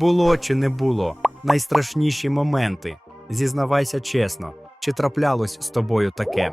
Було чи не було найстрашніші моменти. Зізнавайся чесно, чи траплялось з тобою таке?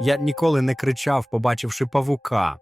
Я ніколи не кричав, побачивши павука.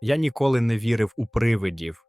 Я ніколи не вірив у привидів.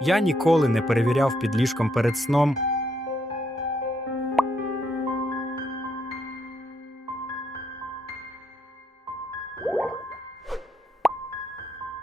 Я ніколи не перевіряв під ліжком перед сном.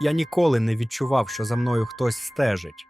Я ніколи не відчував, що за мною хтось стежить.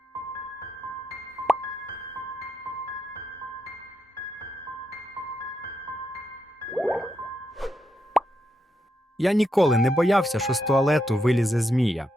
Я ніколи не боявся, що з туалету вилізе змія.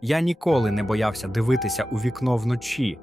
Я ніколи не боявся дивитися у вікно вночі.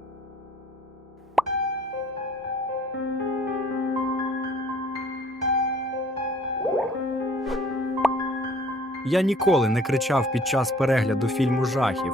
Я ніколи не кричав під час перегляду фільму жахів.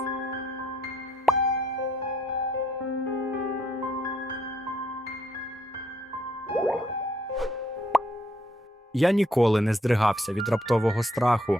Я ніколи не здригався від раптового страху.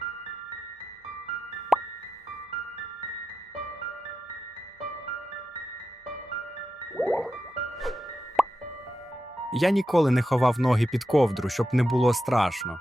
Я ніколи не ховав ноги під ковдру, щоб не було страшно.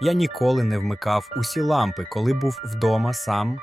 Я ніколи не вмикав усі лампи, коли був вдома сам.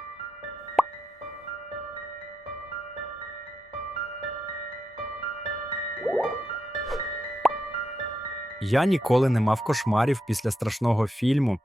Я ніколи не мав кошмарів після страшного фільму.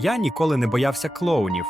Я ніколи не боявся клоунів.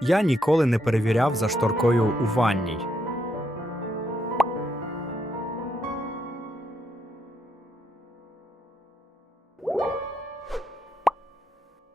Я ніколи не перевіряв за шторкою у ванній.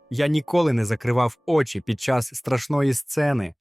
Я ніколи не закривав очі під час страшної сцени.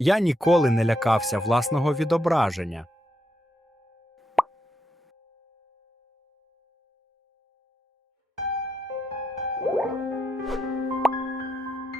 Я ніколи не лякався власного відображення.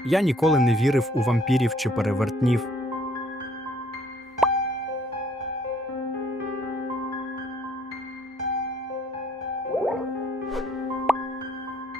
Я ніколи не вірив у вампірів чи перевертнів.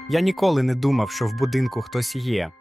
Я ніколи не думав, що в будинку хтось є.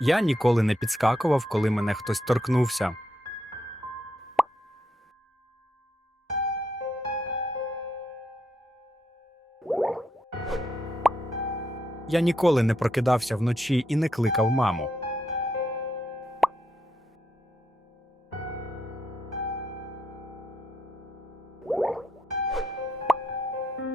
Я ніколи не підскакував, коли мене хтось торкнувся. Я ніколи не прокидався вночі і не кликав маму.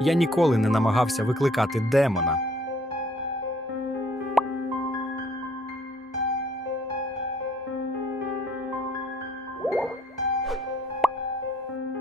Я ніколи не намагався викликати демона.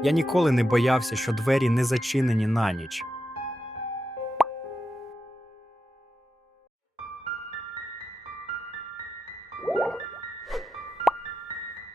Я ніколи не боявся, що двері не зачинені на ніч.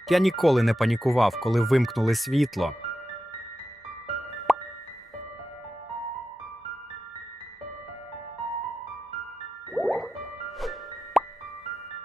Я ніколи не панікував, коли вимкнули світло.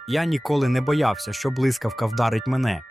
Я ніколи не боявся, що блискавка вдарить мене.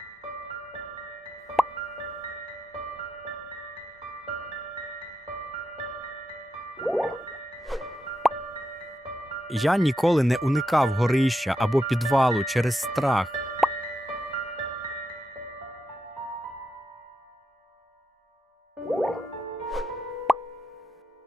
Я ніколи не уникав горища або підвалу через страх.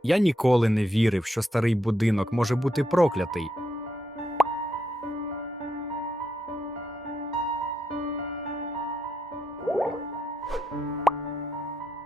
Я ніколи не вірив, що старий будинок може бути проклятий.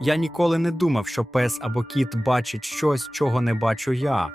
Я ніколи не думав, що пес або кіт бачить щось, чого не бачу я.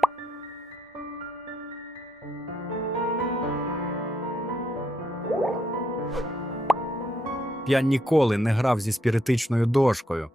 Я ніколи не грав зі спіритичною дошкою.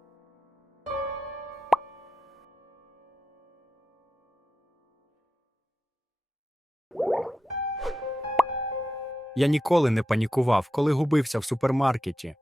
Я ніколи не панікував, коли губився в супермаркеті.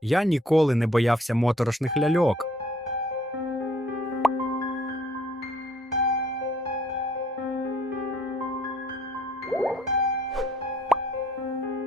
Я ніколи не боявся моторошних ляльок.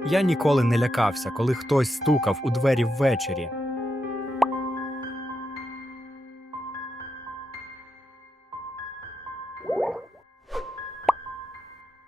Я ніколи не лякався, коли хтось стукав у двері ввечері.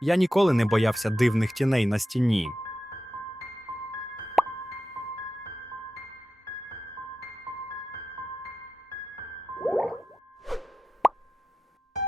Я ніколи не боявся дивних тіней на стіні.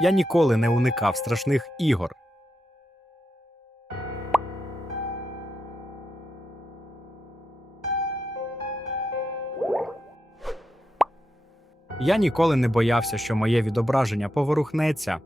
Я ніколи не уникав страшних ігор. Я ніколи не боявся, що моє відображення поворухнеться.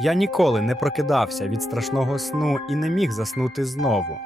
Я ніколи не прокидався від страшного сну і не міг заснути знову.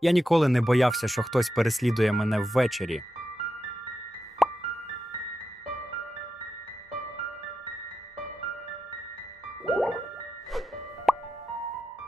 Я ніколи не боявся, що хтось переслідує мене ввечері.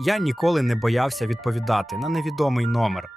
Я ніколи не боявся відповідати на невідомий номер.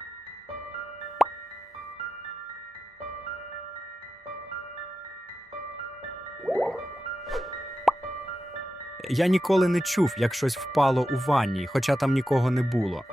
Я ніколи не чув, як щось впало у ванні, хоча там нікого не було.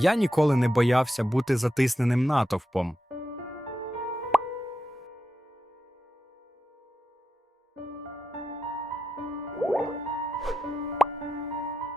Я ніколи не боявся бути затисненим натовпом.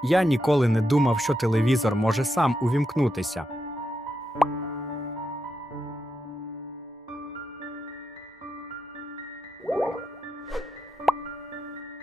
Я ніколи не думав, що телевізор може сам увімкнутися.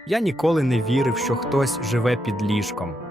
Я ніколи не вірив, що хтось живе під ліжком.